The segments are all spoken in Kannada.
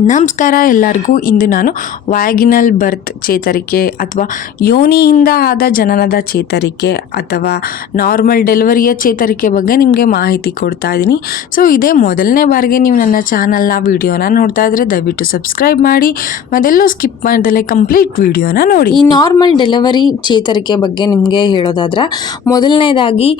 ನಮಸ್ಕಾರ ಎಲ್ಲರಿಗೂ. ಇಂದು ನಾನು ವ್ಯಾಗಿನಲ್ ಬರ್ತ್ ಚೇತರಿಕೆ ಅಥವಾ ಯೋನಿಯಿಂದ ಆದ ಜನನದ ಚೇತರಿಕೆ ಅಥವಾ ನಾರ್ಮಲ್ ಡೆಲಿವರಿಯ ಚೇತರಿಕೆ ಬಗ್ಗೆ ನಿಮಗೆ ಮಾಹಿತಿ ಕೊಡ್ತಾ ಇದ್ದೀನಿ ಸೊ ಇದೇ ಮೊದಲನೇ ಬಾರಿಗೆ ನೀವು ನನ್ನ ಚಾನಲ್ನ ವಿಡಿಯೋನ ನೋಡ್ತಾ ಇದ್ರೆ ದಯವಿಟ್ಟು ಸಬ್ಸ್ಕ್ರೈಬ್ ಮಾಡಿ, ಮೊದಲು ಸ್ಕಿಪ್ ಮಾಡ್ದಲೇ ಕಂಪ್ಲೀಟ್ ವಿಡಿಯೋನ ನೋಡಿ. ಈ ನಾರ್ಮಲ್ ಡೆಲಿವರಿ ಚೇತರಿಕೆ ಬಗ್ಗೆ ನಿಮಗೆ ಹೇಳೋದಾದ್ರೆ, ಮೊದಲನೇದಾಗಿ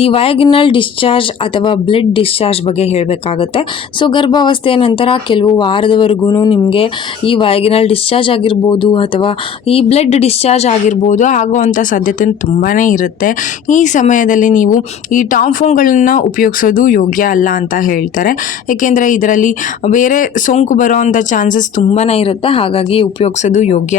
ಈ ವಯಗಿನಲ್ ಡಿಸ್ಚಾರ್ಜ್ ಅಥವಾ ಬ್ಲಡ್ ಡಿಸ್ಚಾರ್ಜ್ ಬಗ್ಗೆ ಹೇಳಬೇಕಾಗುತ್ತೆ. ಸೊ ಗರ್ಭಾವಸ್ಥೆಯ ನಂತರ ಕೆಲವು ವಾರದವರೆಗೂ ನಿಮಗೆ ಈ ವಯಾಗಿನಲ್ ಡಿಸ್ಚಾರ್ಜ್ ಆಗಿರ್ಬೋದು ಅಥವಾ ಈ ಬ್ಲಡ್ ಡಿಸ್ಚಾರ್ಜ್ ಆಗಿರ್ಬೋದು ಆಗುವಂಥ ಸಾಧ್ಯತೆ ತುಂಬಾ ಇರುತ್ತೆ. ಈ ಸಮಯದಲ್ಲಿ ನೀವು ಈ ಟಾಂಫೋನ್ಗಳನ್ನು ಉಪಯೋಗಿಸೋದು ಯೋಗ್ಯ ಅಲ್ಲ ಅಂತ ಹೇಳ್ತಾರೆ. ಏಕೆಂದರೆ ಇದರಲ್ಲಿ ಬೇರೆ ಸೋಂಕು ಬರೋ ಅಂಥ ಚಾನ್ಸಸ್ ತುಂಬಾ ಇರುತ್ತೆ. ಹಾಗಾಗಿ ಉಪಯೋಗಿಸೋದು ಯೋಗ್ಯ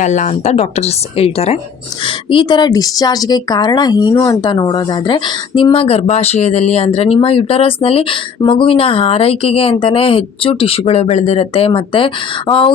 ಅಲ್ಲ ಅಂತ ಡಾಕ್ಟರ್ಸ್ ಹೇಳ್ತಾರೆ. ಈ ಥರ ಡಿಸ್ಚಾರ್ಜ್ಗೆ ಕಾರಣ ಏನು ಅಂತ ನೋಡೋದಾದರೆ, ನಿಮ್ಮ ಗರ್ಭಾಶಯದಲ್ಲಿ ಅಂದರೆ ನಿಮ್ಮ ಯುಟರಸ್ನಲ್ಲಿ ಮಗುವಿನ ಆರೈಕೆಗೆ ಅಂತಲೇ ಹೆಚ್ಚು ಟಿಶ್ಯೂಗಳು ಬೆಳೆದಿರುತ್ತೆ. ಮತ್ತು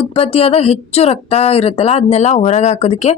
ಉತ್ಪತ್ತಿಯಾದ ಹೆಚ್ಚು ರಕ್ತ ಇರುತ್ತಲ್ಲ ಅದನ್ನೆಲ್ಲ ಹೊರಗೆ ಹಾಕೋದಕ್ಕೆ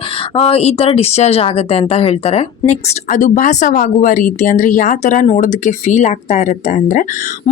ಈ ಥರ ಡಿಸ್ಚಾರ್ಜ್ ಆಗುತ್ತೆ ಅಂತ ಹೇಳ್ತಾರೆ. ನೆಕ್ಸ್ಟ್ ಅದು ಭಾಸವಾಗುವ ರೀತಿ ಅಂದರೆ ಯಾವ ಥರ ನೋಡೋದಕ್ಕೆ ಫೀಲ್ ಆಗ್ತಾ ಇರುತ್ತೆ ಅಂದರೆ,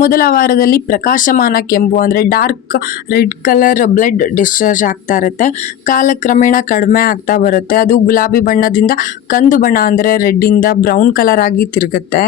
ಮೊದಲ ವಾರದಲ್ಲಿ ಪ್ರಕಾಶಮಾನ ಕೆಂಪು ಅಂದರೆ dark red colour blood discharge ಆಗ್ತಾ ಇರುತ್ತೆ. ಕಾಲಕ್ರಮೇಣ ಕಡಿಮೆ ಆಗ್ತಾ ಬರುತ್ತೆ. ಅದು ಗುಲಾಬಿ ಬಣ್ಣದಿಂದ ಕಂದು ಬಣ್ಣ ಅಂದರೆ ರೆಡ್ಡಿಂದ ಬ್ರೌನ್ ಕಲರ್ ಆಗಿ ತಿರುಗುತ್ತೆ.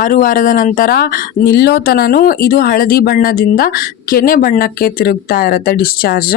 ಆರು ವಾರದ ನಂತರ ನಿಲ್ಲೋ ಇದು ಹಳದಿ ಬಣ್ಣದಿಂದ ಕೆನೆ ಬಣ್ಣಕ್ಕೆ ತಿರುಗ್ತಾ ಇರುತ್ತೆ ಡಿಸ್ಚಾರ್ಜ್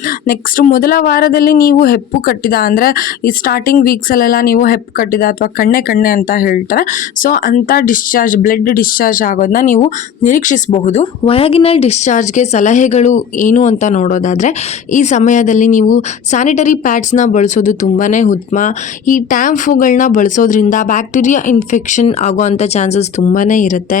ನೆಕ್ಸ್ಟ್ ಮೊದಲ ವಾರದಲ್ಲಿ ನೀವು ಹೆಪ್ಪು ಕಟ್ಟಿದ ಅಂದರೆ ಈ ಸ್ಟಾರ್ಟಿಂಗ್ ವೀಕ್ಸಲ್ಲೆಲ್ಲ ನೀವು ಹೆಪ್ಪು ಕಟ್ಟಿದ ಅಥವಾ ಕಣ್ಣೆ ಕಣ್ಣೆ ಅಂತ ಹೇಳ್ತಾರೆ. ಸೊ ಅಂಥ ಡಿಸ್ಚಾರ್ಜ್ ಬ್ಲಡ್ ಡಿಸ್ಚಾರ್ಜ್ ಆಗೋದನ್ನ ನೀವು ನಿರೀಕ್ಷಿಸಬಹುದು. ವಯಾಗಿನಲ್ ಡಿಸ್ಚಾರ್ಜ್ಗೆ ಸಲಹೆಗಳು ಏನು ಅಂತ ನೋಡೋದಾದರೆ, ಈ ಸಮಯದಲ್ಲಿ ನೀವು ಸ್ಯಾನಿಟರಿ ಪ್ಯಾಡ್ಸ್ನ ಬಳಸೋದು ತುಂಬಾ ಉತ್ತಮ. ಈ ಟ್ಯಾಂಫುಗಳನ್ನ ಬಳಸೋದ್ರಿಂದ ಬ್ಯಾಕ್ಟೀರಿಯಾ ಇನ್ಫೆಕ್ಷನ್ ಆಗೋವಂಥ ಚಾನ್ಸಸ್ ತುಂಬಾ ಇರುತ್ತೆ.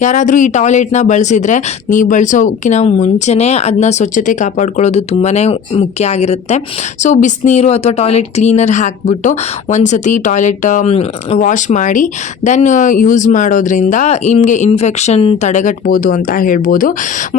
ಯಾರಾದರೂ ಈ ಟಾಯ್ಲೆಟ್ನ ಬಳಸಿದರೆ, ನೀವು ಬಳಸೋಕ್ಕಿಂತ ಮುಂಚೆನೇ ಅದನ್ನ ಸ್ವಚ್ಛತೆ ಕಾಪಾಡ್ಕೊಳ್ಳೋದು ತುಂಬಾ ಮುಖ್ಯ ಆಗಿರುತ್ತೆ. ಸೊ ಬಿಸಿನೀರು ಅಥವಾ ಟಾಯ್ಲೆಟ್ ಕ್ಲೀನರ್ ಹಾಕಿಬಿಟ್ಟು ಒಂದು ಸತಿ ಟಾಯ್ಲೆಟ್ ವಾಶ್ ಮಾಡಿ ದೆನ್ ಯೂಸ್ ಮಾಡೋದ್ರಿಂದ ನಿಮಗೆ ಇನ್ಫೆಕ್ಷನ್ ತಡೆಗಟ್ಬೋದು ಅಂತ ಹೇಳ್ಬೋದು.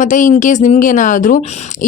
ಮತ್ತು ಇನ್ ಕೇಸ್ ನಿಮಗೇನಾದರೂ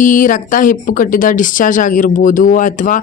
ಈ ರಕ್ತ ಹೆಪ್ಪು ಕಟ್ಟಿದ ಡಿಸ್ಚಾರ್ಜ್ ಆಗಿರ್ಬೋದು ಅಥವಾ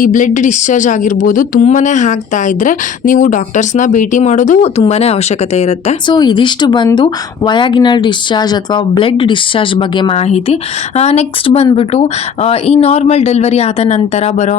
ಈ ಬ್ಲಡ್ ಡಿಸ್ಚಾರ್ಜ್ ಆಗಿರ್ಬೋದು ತುಂಬಾ ಹಾಕ್ತಾ ಇದ್ದರೆ ನೀವು ಡಾಕ್ಟರ್ಸ್ನ ಭೇಟಿ ಮಾಡೋದು ತುಂಬಾ ಅವಶ್ಯಕತೆ ಇರುತ್ತೆ. ಸೊ ಇದಿಷ್ಟು ಬಂದು ವಯಾಗಿನಲ್ ಡಿಸ್ಚಾರ್ಜ್ ಅಥವಾ ಬ್ಲಡ್ ಡಿಸ್ಚಾರ್ಜ್ ಬಗ್ಗೆ ಮಾಹಿತಿ. ನೆಕ್ಸ್ಟ್ ಬಂದ್ಬಿಟ್ಟು ಈ ನಾರ್ಮಲ್ ಡೆಲಿವರಿ ಆದ ನಂತರ ಬರೋ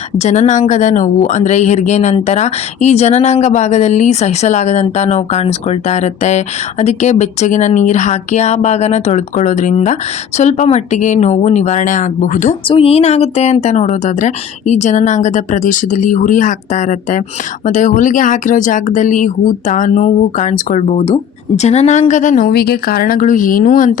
ಜನನಾಂಗದ ನೋವು, ಅಂದರೆ ಹೆರಿಗೆ ನಂತರ ಈ ಜನನಾಂಗ ಭಾಗದಲ್ಲಿ ಸಹಿಸಲಾಗದಂಥ ನೋವು ಕಾಣಿಸ್ಕೊಳ್ತಾ ಇರುತ್ತೆ. ಅದಕ್ಕೆ ಬೆಚ್ಚಗಿನ ನೀರು ಹಾಕಿ ಆ ಭಾಗನ ತೊಳೆದುಕೊಳ್ಳೋದ್ರಿಂದ ಸ್ವಲ್ಪ ಮಟ್ಟಿಗೆ ನೋವು ನಿವಾರಣೆ ಆಗಬಹುದು. ಸೊ ಏನಾಗುತ್ತೆ ಅಂತ ನೋಡೋದಾದರೆ, ಈ ಜನನಾಂಗದ ಪ್ರದೇಶದಲ್ಲಿ ಹುರಿ ಹಾಕ್ತಾ ಇರುತ್ತೆ. ಮತ್ತು ಹೊಲಿಗೆ ಹಾಕಿರೋ ಜಾಗದಲ್ಲಿ ಹೂತ, ನೋವು ಕಾಣಿಸ್ಕೊಳ್ಬಹುದು. ಜನನಾಂಗದ ನೋವಿಗೆ ಕಾರಣಗಳು ಏನು ಅಂತ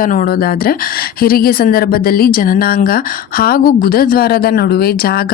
ನೋಡೋದಾದರೆ, ಹೆರಿಗೆ ಸಂದರ್ಭದಲ್ಲಿ ಜನನಾಂಗ ಹಾಗೂ ಗುದದ್ವಾರದ ನಡುವೆ ಜಾಗ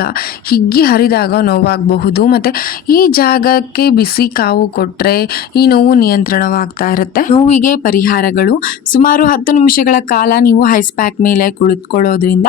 ಹಿಗ್ಗಿ ಹರಿದಾಗ ನೋವಾಗಬಹುದು. ಮತ್ತು ಈ ಜಾಗಕ್ಕೆ ಬಿಸಿ ಕಾವು ಕೊಟ್ಟರೆ ಈ ನೋವು ನಿಯಂತ್ರಣವಾಗ್ತಾ ಇರುತ್ತೆ. ನೋವಿಗೆ ಪರಿಹಾರಗಳು. ಸುಮಾರು ಹತ್ತು ನಿಮಿಷಗಳ ಕಾಲ ನೀವು ಐಸ್ ಪ್ಯಾಕ್ ಮೇಲೆ ಕುಳಿತುಕೊಳ್ಳೋದ್ರಿಂದ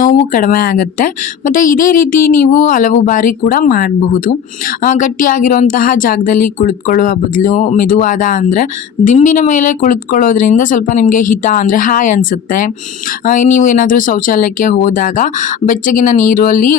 ನೋವು ಕಡಿಮೆ ಆಗುತ್ತೆ. ಮತ್ತು ಇದೇ ರೀತಿ ನೀವು ಹಲವು ಬಾರಿ ಕೂಡ ಮಾಡಬಹುದು. ಗಟ್ಟಿಯಾಗಿರುವಂತಹ ಜಾಗದಲ್ಲಿ ಕುಳಿತುಕೊಳ್ಳುವ ಬದಲು ಮೆದುವಾದ ಅಂದರೆ ದಿಂಬಿನ ಮೇಲೆ ಕುಳಿತುಕೊಳ್ಳೋದ್ರಿಂದ ಸ್ವಲ್ಪ ನಿಮಗೆ ಹಿತ ಅಂದರೆ ಹಾಯ್ ಅನಿಸುತ್ತೆ. ನೀವು ಏನಾದರೂ ಶೌಚಾಲಯಕ್ಕೆ ಹೋದಾಗ ನೀರಲ್ಲಿ ಅಲ್ಲಿ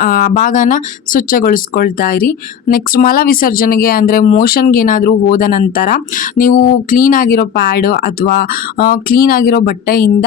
ಆ ಭಾಗನ ಸ್ವಚ್ಛಗೊಳಿಸ್ಕೊಳ್ತಾ ಇರಿ. ನೆಕ್ಸ್ಟ್ ಮಲ ವಿಸರ್ಜನೆಗೆ ಅಂದರೆ ಮೋಷನ್ಗೆ ಏನಾದರೂ ಹೋದ ನಂತರ ನೀವು ಕ್ಲೀನ್ ಆಗಿರೋ ಪ್ಯಾಡ್ ಅಥವಾ ಕ್ಲೀನ್ ಆಗಿರೋ ಬಟ್ಟೆಯಿಂದ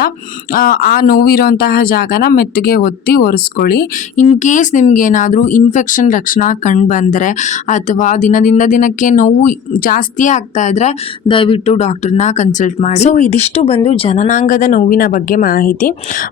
ಆ, ಆ ನೋವಿರೋಂತಹ ಜಾಗನ ಮೆತ್ತಗೆ ಒತ್ತಿ ಒರೆಸ್ಕೊಳ್ಳಿ. ಇನ್ ಕೇಸ್ ನಿಮ್ಗೇನಾದರೂ ಇನ್ಫೆಕ್ಷನ್ ಲಕ್ಷಣ ಕಂಡು ಬಂದರೆ ಅಥವಾ ದಿನದಿಂದ ದಿನಕ್ಕೆ ನೋವು ಜಾಸ್ತಿ ಆಗ್ತಾ ಇದ್ರೆ ದಯವಿಟ್ಟು ಡಾಕ್ಟರ್ನ ಕನ್ಸಲ್ಟ್ ಮಾಡಿ. ಸೊ ಇದಿಷ್ಟು ಬಂದು ಜನನಾಂಗದ ನೋವಿನ ಬಗ್ಗೆ ಮಾಹಿತಿ.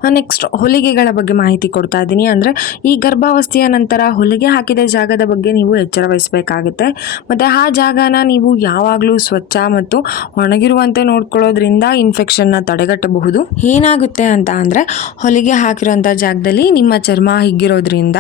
ನೆಕ್ಸ್ಟ್ ಹೊಲಿಗೆಗಳ ಬಗ್ಗೆ ಮಾಹಿತಿ. ಕೊಡ್ತಾ ಇದ್ದೀನಿ. ಅಂದರೆ ಈ ಗರ್ಭಾವಸ್ಥೆಯ ನಂತರ ಹೊಲಿಗೆ ಹಾಕಿದ ಜಾಗದ ಬಗ್ಗೆ ನೀವು ಎಚ್ಚರ ವಹಿಸಬೇಕಾಗುತ್ತೆ. ಮತ್ತು ಆ ಜಾಗನ ನೀವು ಯಾವಾಗಲೂ ಸ್ವಚ್ಛ ಮತ್ತು ಒಣಗಿರುವಂತೆ ನೋಡ್ಕೊಳ್ಳೋದ್ರಿಂದ ಇನ್ಫೆಕ್ಷನ್ನ ತಡೆಗಟ್ಟಬಹುದು. ಏನಾಗುತ್ತೆ ಅಂತ ಅಂದರೆ ಹೊಲಿಗೆ ಹಾಕಿರೋಂಥ ಜಾಗದಲ್ಲಿ ನಿಮ್ಮ ಚರ್ಮ ಹಿಗ್ಗಿರೋದ್ರಿಂದ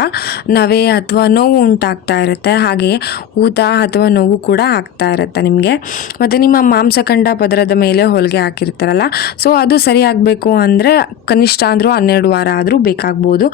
ನವೆ ಅಥವಾ ನೋವು ಉಂಟಾಗ್ತಾ ಇರುತ್ತೆ. ಹಾಗೆಯೇ ಊತ ಅಥವಾ ನೋವು ಕೂಡ ಆಗ್ತಾ ಇರುತ್ತೆ ನಿಮಗೆ. ಮತ್ತು ನಿಮ್ಮ ಮಾಂಸಖಂಡ ಪದರದ ಮೇಲೆ ಹೊಲಿಗೆ ಹಾಕಿರ್ತಾರಲ್ಲ. ಸೊ ಅದು ಸರಿಯಾಗಬೇಕು ಅಂದರೆ ಕನಿಷ್ಠ ಅಂದರೂ ಹನ್ನೆರಡು ವಾರ ಆದರೂ ಬೇಕಾಗ್ಬೋದು. ಮಾಡ್ಬೋದು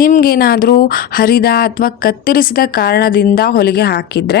ನಿಮಗೇನಾದರೂ ಹರಿದ ಅಥವಾ ಕತ್ತರಿಸಿದ ಕಾರಣದಿಂದ ಹೊಲಿಗೆ ಹಾಕಿದರೆ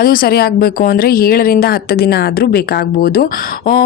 ಅದು ಸರಿಯಾಗಬೇಕು ಅಂದರೆ ಏಳರಿಂದ ಹತ್ತು ದಿನ ಆದರೂ ಬೇಕಾಗ್ಬೋದು.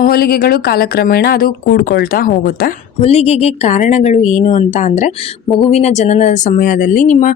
ಹೊಲಿಗೆಗಳು ಕಾಲಕ್ರಮೇಣ ಅದು ಕೂಡ್ಕೊಳ್ತಾ ಹೋಗುತ್ತೆ. ಹೊಲಿಗೆಗೆ ಕಾರಣಗಳು ಏನು ಅಂತ ಅಂದರೆ ಮಗುವಿನ ಜನನದ ಸಮಯದಲ್ಲಿ ನಿಮ್ಮ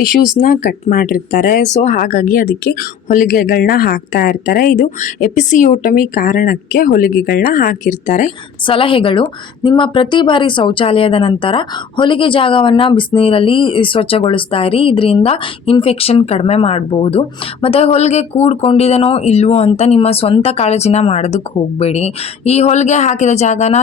ಟಿಶ್ಯೂಸ್ನ ಕಟ್ ಮಾಡಿರ್ತಾರೆ. ಸೊ ಹಾಗಾಗಿ ಅದಕ್ಕೆ ಹೊಲಿಗೆಗಳನ್ನ ಹಾಕ್ತಾ ಇರ್ತಾರೆ. ಇದು ಎಪಿಸಿಯೋಟಮಿ ಕಾರಣಕ್ಕೆ ಹೊಲಿಗೆಗಳನ್ನ ಹಾಕಿರ್ತಾರೆ. ಸಲಹೆಗಳು, ನಿಮ್ಮ ಪ್ರತಿ ಬಾರಿ ಶೌಚಾಲಯದ ನಂತರ ಹೊಲಿಗೆ ಜಾಗವನ್ನು ಬಿಸಿನೀರಲ್ಲಿ ಸ್ವಚ್ಛಗೊಳಿಸ್ತಾ ಇರಿ. ಇದರಿಂದ ಇನ್ಫೆಕ್ಷನ್ ಕಡಿಮೆ ಮಾಡ್ಬೋದು. ಮತ್ತು ಹೊಲಿಗೆ ಕೂಡ್ಕೊಂಡಿದನೋ ಇಲ್ವೋ ಅಂತ ನಿಮ್ಮ ಸ್ವಂತ ಕಾಳಜಿನ ಮಾಡೋದಕ್ಕೆ ಹೋಗಬೇಡಿ. ಈ ಹೊಲಿಗೆ ಹಾಕಿದ ಜಾಗನ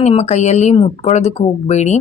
ನಿಮ್ಮ ಕೈಯಲ್ಲಿ ಮುಟ್ಕೊಳ್ಳೋದಕ್ಕೆ ಹೋಗಬೇಡಿ.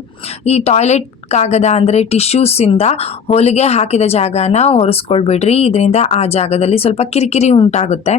ಈ ಟಾಯ್ಲೆಟ್ ಕಾಗದ ಅಂದರೆ ಟಿಶ್ಯೂಸಿಂದ ಹೊಲಿಗೆ ಹಾಕಿದ ಜಾಗನ ಒರೆಸ್ಕೊಳ್ಬೇಡ್ರಿ. ಇದರಿಂದ ಆ ಜಾಗದಲ್ಲಿ ಸ್ವಲ್ಪ ಕಿರಿಕಿರಿ ಉಂಟಾಗುತ್ತೆ.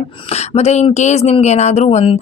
ಮತ್ತು ಇನ್ ಕೇಸ್ ನಿಮ್ಗೆ ಏನಾದರೂ ಒಂದು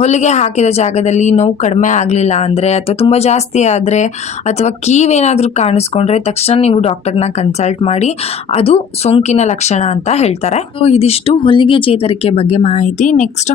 ಹೊಲಿಗೆ ಹಾಕಿದ ಜಾಗದಲ್ಲಿ ನೋವು ಕಡಿಮೆ ಆಗಲಿಲ್ಲ ಅಂದರೆ ಅಥವಾ ತುಂಬ ಜಾಸ್ತಿ ಆದರೆ ಅಥವಾ ಕೀವೇನಾದರೂ ಕಾಣಿಸ್ಕೊಂಡ್ರೆ ತಕ್ಷಣ ನೀವು ಡಾಕ್ಟರ್ನ ಕನ್ಸಲ್ಟ್ ಮಾಡಿ ಅದು ಸೋಂಕಿನ ಲಕ್ಷಣ ಅಂತ ಹೇಳ್ತಾರೆ. ಸೊ ಇದಿಷ್ಟು ಹೊಲಿಗೆ ಚೇತರಿಕೆ ಬಗ್ಗೆ ಮಾಹಿತಿ. ನೆಕ್ಸ್ಟ್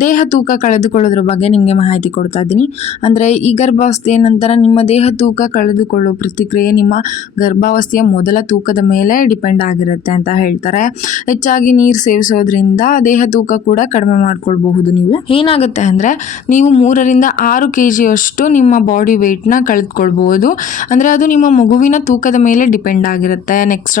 ದೇಹ ತೂಕ ಕಳೆದುಕೊಳ್ಳೋದ್ರ ಬಗ್ಗೆ ನಿಮಗೆ ಮಾಹಿತಿ ಕೊಡ್ತಾ ಇದ್ದೀನಿ. ಅಂದರೆ ಈ ಗರ್ಭಾವಸ್ಥೆಯ ನಂತರ ನಿಮ್ಮ ದೇಹ ತೂಕ ಕಳೆದುಕೊಳ್ಳೋ ಪ್ರತಿಕ್ರಿಯೆ ನಿಮ್ಮ ಗರ್ಭಾವಸ್ಥೆಯ ಮೊದಲ ತೂಕದ ಮೇಲೆ ಡಿಪೆಂಡ್ ಆಗಿರುತ್ತೆ ಅಂತ ಹೇಳ್ತಾರೆ. ಹೆಚ್ಚಾಗಿ ನೀರು ಸೇವಿಸೋದ್ರಿಂದ ದೇಹ ತೂಕ ಕೂಡ ಕಡಿಮೆ ಮಾಡ್ಕೊಳ್ಬಹುದು ನೀವು. ಏನಾಗುತ್ತೆ ಅಂದರೆ ನೀವು ಮೂರರಿಂದ ಆರು ಕೆ ಜಿಯಷ್ಟು ನಿಮ್ಮ ಬಾಡಿ ವೆಯ್ಟ್ನ ಕಳೆದುಕೊಳ್ಬೋದು ಅಂದರೆ ಅದು ನಿಮ್ಮ ಮಗುವಿನ ತೂಕದ ಮೇಲೆ ಡಿಪೆಂಡ್ ಆಗಿರುತ್ತೆ. ನೆಕ್ಸ್ಟ್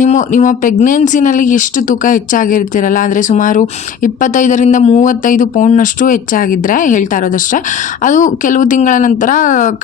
ನಿಮ್ಮ ನಿಮ್ಮ ಪ್ರೆಗ್ನೆನ್ಸಿನಲ್ಲಿ ಎಷ್ಟು ತೂಕ ಹೆಚ್ಚಾಗಿರ್ತಿರಲ್ಲ, ಅಂದರೆ ಸುಮಾರು ಇಪ್ಪತ್ತೈದರಿಂದ ಮೂವತ್ತೈದು ಪೌಂಡ್ನಷ್ಟು ಹೆಚ್ಚಾಗಿದ್ದರೆ ಹೇಳ್ತಾ ಇರೋದಷ್ಟೇ, ಅದು ಕೆಲವು ತಿಂಗಳ ನಂತರ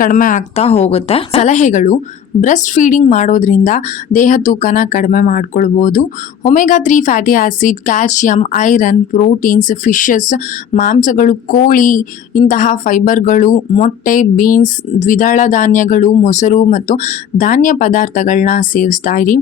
ಕಡಿಮೆ ಆಗ್ತಾ ಹೋಗುತ್ತೆ. ಸಲಹೆಗಳು ಬ್ರೆಸ್ಟ್ ಫೀಡಿಂಗ್ ಮಾಡೋದ್ರಿಂದ ದೇಹ ತೂಕನ ಕಡಿಮೆ ಮಾಡ್ಕೊಳ್ಬೋದು. Omega three fatty acid calcium, iron, proteins, fishes, ಮಾಂಸಗಳು, ಕೋಳಿ ಇಂತಹ ಫೈಬರ್ಗಳು, ಮೊಟ್ಟೆ, ಬೀನ್ಸ್, ದ್ವಿದಳ ಧಾನ್ಯಗಳು, ಮೊಸರು ಮತ್ತು ಧಾನ್ಯ ಪದಾರ್ಥಗಳನ್ನ ಸೇವಿಸ್ತಾ ಇರಿ.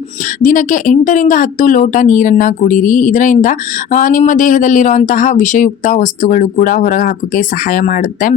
ದಿನಕ್ಕೆ ಎಂಟರಿಂದ ಹತ್ತು ಲೋಟ ನೀರನ್ನು ಕುಡೀರಿ. ಇದರಿಂದ ನಿಮ್ಮ ದೇಹದಲ್ಲಿರುವಂತಹ ವಿಷಯುಕ್ತ ವಸ್ತುಗಳು ಕೂಡ ಹೊರಗೆ ಸಹಾಯ ಮಾಡುತ್ತೆ.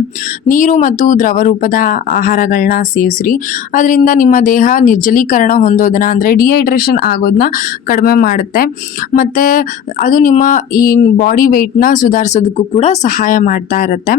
ನೀರು ಮತ್ತು ದ್ರವ ರೂಪದ ಆಹಾರಗಳನ್ನ ಸೇವಿಸ್ರಿ. ಅದರಿಂದ ನಿಮ್ಮ ದೇಹ ನಿರ್ಜಲೀಕರಣ ಹೊಂದೋದನ್ನ ಅಂದರೆ ಡಿಹೈಡ್ರೇಷನ್ ಆಗೋದನ್ನ ಕಡಿಮೆ ಮಾಡುತ್ತೆ. ಮತ್ತು ಅದು ನಿಮ್ಮ ಈ ಬಾಡಿ ವೆಯ್ಟ್ನ ಸುಧಾರಿಸೋದಕ್ಕೂ ಕೂಡ ಸಹಾಯ ಮಾಡ್ತಾ ಇರುತ್ತೆ.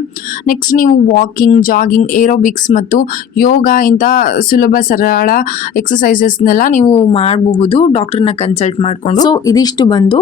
ನೆಕ್ಸ್ಟ್ ನೀವು ವಾಕಿಂಗ್ ಜಾಗಿಂಗ್ ಏರೋಬಿಕ್ಸ್ ಮತ್ತು ಯೋಗ ಇಂಥ ಸುಲಭ, ಸರಳ ಎಕ್ಸಸೈಸಸ್ನೆಲ್ಲ ನೀವು ಮಾಡಬಹುದು. ಡಾಕ್ಟರ್ನ ಕನ್ಸಲ್ಟ್ ಮಾಡಿಕೊಂಡು. ಸೊ ಇದಿಷ್ಟು ಬಂದು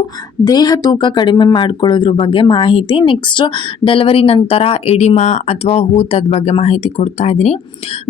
ದೇಹ ತೂಕ ಕಡಿಮೆ ಮಾಡ್ಕೊಳ್ಳೋದ್ರ ಬಗ್ಗೆ ಮಾಹಿತಿ. ನೆಕ್ಸ್ಟ್ ಡೆಲಿವರಿ ನಂತರ ಎಡಿಮಾ ಅಥವಾ ಹೂತದ ಬಗ್ಗೆ ಮಾಹಿತಿ ಕೊಡ್ತಾ ಇದ್ದೀನಿ.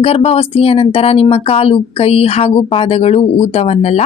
ಗರ್ಭಾವಸ್ಥೆಯ ನಂತರ ನಿಮ್ಮ ಕಾಲು ಕೈ ಹಾಗೂ ಪಾದಗಳು ಊತವನ್ನೆಲ್ಲ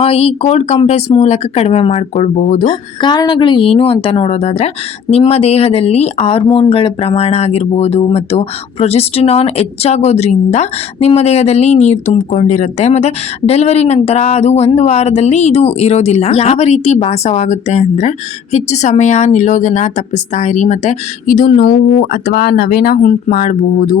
ಈ ಕೋಲ್ಡ್ ಕಂಪ್ರೆಸ್ ಮೂಲಕ ಕಡಿಮೆ ಮಾಡಿಕೊಳ್ಬಹುದು. ಕಾರಣಗಳು ಏನು ಅಂತ ನೋಡೋದಾದ್ರೆ, ನಿಮ್ಮ ದೇಹದಲ್ಲಿ ಹಾರ್ಮೋನ್ಗಳ ಪ್ರಮಾಣ ಆಗಿರ್ಬೋದು ಮತ್ತು ಪ್ರೊಜೆಸ್ಟಿನಾನ್ ಹೆಚ್ಚಾಗೋದ್ರಿಂದ ನಿಮ್ಮ ದೇಹದಲ್ಲಿ ನೀರು ತುಂಬಿಕೊಂಡಿರುತ್ತೆ. ಮತ್ತು ಡೆಲಿವರಿ ನಂತರ ಅದು ಒಂದು ವಾರದಲ್ಲಿ ಇದು ಇರೋದಿಲ್ಲ. ಯಾವ ರೀತಿ ಭಾಸವಾಗುತ್ತೆ ಅಂದರೆ, ಹೆಚ್ಚು ಸಮಯ ನಿಲ್ಲೋದನ್ನು ತಪ್ಪಿಸ್ತಾ ಇರಿ. ಮತ್ತು ಇದು ನೋವು ಅಥವಾ ನವೇನ ಉಂಟು ಮಾಡಬಹುದು.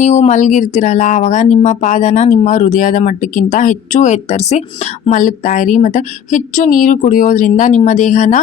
ನೀವು ಮಲಗಿರ್ತೀರಲ್ಲ, ಆವಾಗ ನಿಮ್ಮ ಪಾದನ ನಿಮ್ಮ ಹೃದಯದ ಮಟ್ಟಕ್ಕಿಂತ ಹೆಚ್ಚು ಎತ್ತರಿಸಿ ಮಲಗ್ತಾ ಇರಿ ಮತ್ತು ಹೆಚ್ಚು ನೀರು ಕುಡಿಯೋದ್ರಿಂದ ನಿಮ್ಮ ದೇಹನ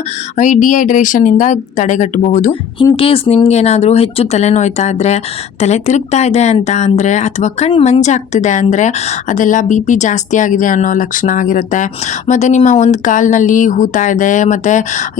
ಈ ಡಿಹೈಡ್ರೇಷನಿಂದ ತಡೆಗಟ್ಟಬಹುದು. ಇನ್ ಕೇಸ್ ನಿಮ್ಗೇನಾದರೂ ಹೆಚ್ಚು ತಲೆನೋಯ್ತಾ ಇದ್ದರೆ ತಲೆ ತಿರುಗ್ತಾ ಇದೆ ಅಂತ ಅಂದರೆ, ಅಥವಾ ಕಣ್ಣು ಮಂಜಾಗ್ತಿದೆ ಅಂದರೆ, ಅದೆಲ್ಲ ಬಿ ಪಿ ಜಾಸ್ತಿ ಆಗಿದೆ ಅನ್ನೋ ಲಕ್ಷಣ ಆಗಿರುತ್ತೆ. ಮತ್ತು ನಿಮ್ಮ ಒಂದು ಕಾಲಿನಲ್ಲಿ ಹೂತಾ ಇದೆ ಮತ್ತು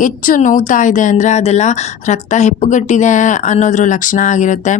ಹೆಚ್ಚು ನೋವ್ತಾ ಇದೆ ಅಂದರೆ ಅದೆಲ್ಲ ರಕ್ತ ಹೆಪ್ಪುಗಟ್ಟಿದೆ ಅನ್ನೋದ್ರ ಲಕ್ಷಣ ಆಗಿರುತ್ತೆ.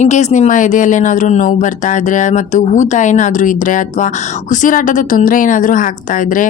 ಇನ್ ಕೇಸ್ ನಿಮ್ಮ ಎದೆಯಲ್ಲೇನಾದರೂ ನೋವು ಬರ್ತಾ ಇದ್ದರೆ ಮತ್ತು ಹೂತ ಏನಾದರೂ ಇದ್ದರೆ ಅಥವಾ ಉಸಿರಾಟದ ತೊಂದರೆ ಏನಾದರೂ ಆಗ್ತಾ ಇದ್ದರೆ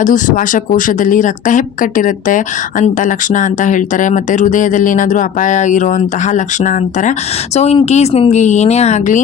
ಅದು ಶ್ವಾಸಕೋಶದಲ್ಲಿ ರಕ್ತ ಹೆಪ್ಪುಗಟ್ಟಿರುತ್ತೆ ಅಂತ ಲಕ್ಷಣ ಅಂತ ಹೇಳ್ತಾರೆ. ಮತ್ತು ಹೃದಯದಲ್ಲಿ ಏನಾದರೂ ಅಪಾಯ ಇರುವಂತಹ ಲಕ್ಷಣ ಅಂತಾರೆ. ಸೊ ಇನ್ ಕೇಸ್ ನಿಮಗೆ ಏನೇ ಆಗಲಿ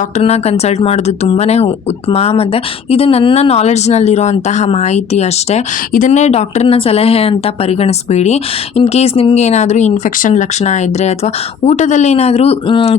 ಡಾಕ್ಟರ್ನ ಕನ್ಸಲ್ಟ್ ಮಾಡೋದು ತುಂಬಾ ಉತ್ತಮ. ಮತ್ತು ಇದು ನನ್ನ ನಾಲೆಡ್ಜ್ನಲ್ಲಿರೋವಂತಹ ಮಾಹಿತಿ ಅಷ್ಟೇ. ಇದನ್ನೇ ಡಾಕ್ಟರ್ನ ಸಲಹೆ ಅಂತ ಪರಿಗಣಿಸಬೇಡಿ. ಇನ್ ಕೇಸ್ ನಿಮಗೆ ಏನಾದರೂ ಇನ್ಫೆಕ್ಷನ್ ಲಕ್ಷಣ ಇದ್ದರೆ ಅಥವಾ ಊಟದಲ್ಲಿ ಏನಾದರೂ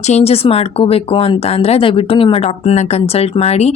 ಚೇಂಜಸ್ ಮಾಡ್ಕೋಬೇಕು ಅಂತ ಅಂದರೆ ದಯವಿಟ್ಟು ನಿಮ್ಮ ಡಾಕ್ಟರ್ನ ಕನ್ಸಲ್ಟ್ ಮಾಡಿ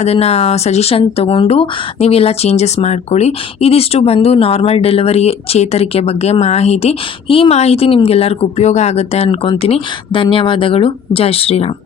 ಅದನ್ನು ಸಜೆಷನ್ ತೊಗೊಂಡು ನೀವೆಲ್ಲ ಚೇಂಜಸ್ ಮಾಡ್ಕೊಳ್ಳಿ. ಇದಿಷ್ಟು ಬಂದು ನಾರ್ಮಲ್ ಡೆಲಿವರಿ ಚೇತರಿಕೆ ಬಗ್ಗೆ ಮಾಹಿತಿ. ಈ ಮಾಹಿತಿ ನಿಮ್ಗೆಲ್ಲರಿಗೂ ಉಪಯೋಗ ಆಗುತ್ತೆ ಅಂದ್ಕೊತೀನಿ ಧನ್ಯವಾದಗಳು. ಜೈ ಶ್ರೀರಾಮ್.